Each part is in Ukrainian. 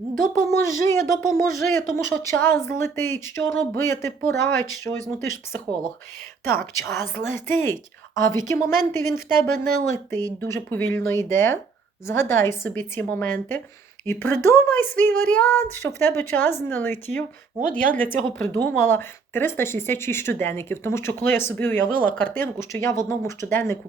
Допоможи, допоможи, тому що час летить, що робити, порадь щось, ну ти ж психолог. Так, час летить. А в які моменти він в тебе не летить, дуже повільно йде. Згадай собі ці моменти і придумай свій варіант, щоб в тебе час не летів. От я для цього придумала 366 щоденників, тому що коли я собі уявила картинку, що я в одному щоденнику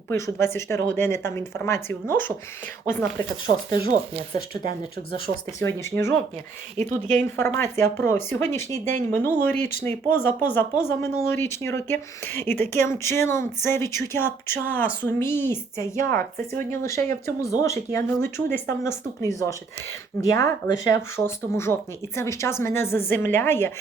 пишу 24 години там інформацію вношу, ось, наприклад, 6 жовтня, це щоденничок за 6 сьогоднішнє жовтня, і тут є інформація про сьогоднішній день, минулорічний, поза, поза, поза минулорічні роки. І таким чином це відчуття часу, місця, як? Це сьогодні лише я в цьому зошиті, я не лечу десь там в наступний зошит. Я лише в 6 жовтні. І це весь час мене заземляє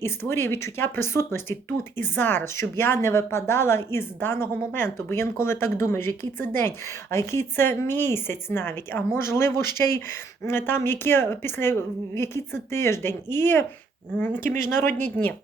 і створює відчуття присутності тут і зараз, щоб я не випадала із даного моменту. Бо інколи так думаєш, який це день, а який це місяць навіть, а можливо ще й там які після який це тиждень, і які міжнародні дні.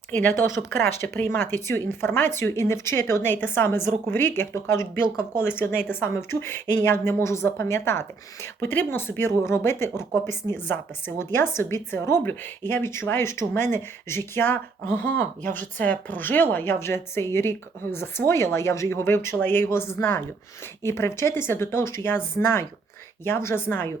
І для того, щоб краще приймати цю інформацію і не вчити одне й те саме з року в рік, як то кажуть, білка в колесі одне й те саме вчу і ніяк не можу запам'ятати. Потрібно собі робити рукописні записи. От я собі це роблю, і я відчуваю, що в мене життя, ага, я вже це прожила, я вже цей рік е, засвоїла, я вже його вивчила, я його знаю. І привчитися до того, що я знаю. Я вже знаю,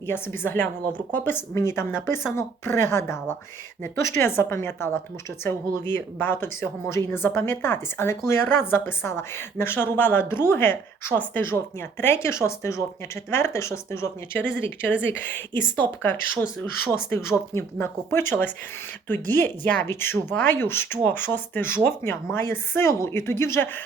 я собі заглянула в рукопис, мені там написано, пригадала. Не то, що я запам'ятала, тому що це в голові багато всього може і не запам'ятатись. Але коли я раз записала, нашарувала друге 6 жовтня, третє 6 жовтня, четверте 6 жовтня, через рік, через рік, і стопка 6 жовтнів накопичилась, тоді я відчуваю, що 6 жовтня має силу, і тоді вже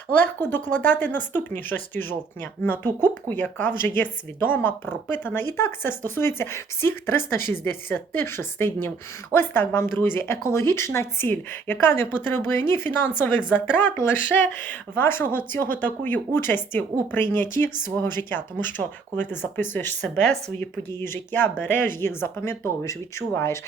легко докладати наступні 6 жовтня на ту кубку, яка вже є свідома, пропитана. І так це стосується всіх 366 днів. Ось так вам, друзі, екологічна ціль, яка не потребує ні фінансових затрат, лише вашого цього такої участі у прийнятті свого життя. Тому що коли ти записуєш себе, свої події життя, береш їх, запам'ятовуєш, відчуваєш,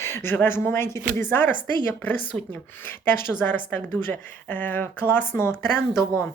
живеш в моменті тут і зараз, ти є присутнім. Те, що зараз так дуже е, класно, трендово.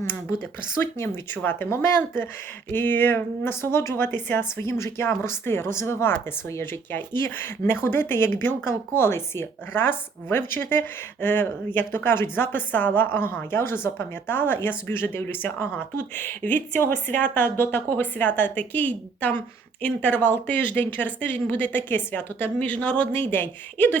Бути присутнім, відчувати моменти і насолоджуватися своїм життям, рости, розвивати своє життя і не ходити як білка в колесі. Раз вивчити, е, як то кажуть, записала, ага, я вже запам'ятала, я собі вже дивлюся, ага, тут від цього свята до такого свята такий там. Інтервал тиждень, через тиждень буде таке свято, там міжнародний день. І до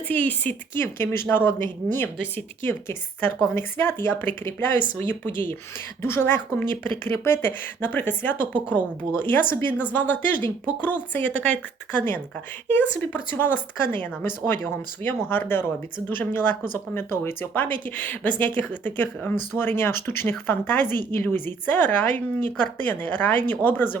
цієї сітківки міжнародних днів, до сітківки церковних свят я прикріпляю свої події. Дуже легко мені прикріпити, наприклад, свято Покров було. І я собі назвала тиждень Покров це є така тканинка. І я собі працювала з тканинами, з одягом в своєму гардеробі. Це дуже мені легко запам'ятовується в пам'яті, без ніяких таких ем, створення штучних фантазій, ілюзій. Це реальні картини, реальні образи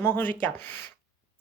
мого життя.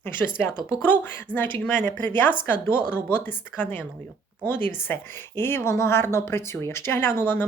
Якщо свято покров, значить в мене прив'язка до роботи з тканиною. От і все. І воно гарно працює. Ще глянула на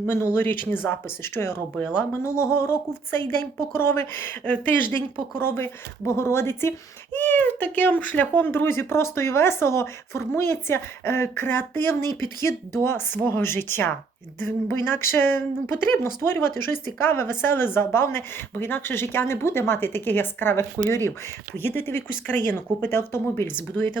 минулорічні записи, що я робила минулого року в цей день покрови, е, тиждень покрови Богородиці. І таким шляхом, друзі, просто і весело формується е, креативний підхід до свого життя. Бо інакше ну, потрібно створювати щось цікаве, веселе, забавне, бо інакше життя не буде мати таких яскравих кольорів. Поїдете в якусь країну, купите автомобіль, збудуєте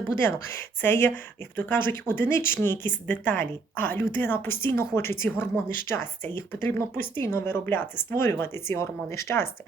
будинок. Це є, як то кажуть, одиничні якісь деталі. А людина постійно хоче ці гормони щастя. Їх потрібно постійно виробляти, створювати ці гормони щастя.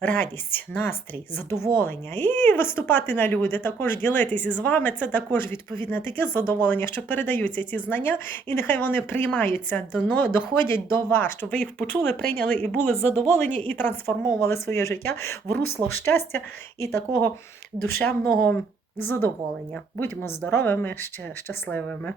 Радість, настрій, задоволення і виступати на люди, також ділитися з вами. Це також відповідне таке задоволення, що передаються ці знання, і нехай вони приймаються, доходять до вас, щоб ви їх почули, прийняли і були задоволені, і трансформовували своє життя в русло щастя і такого душевного задоволення. Будьмо здоровими, ще щасливими.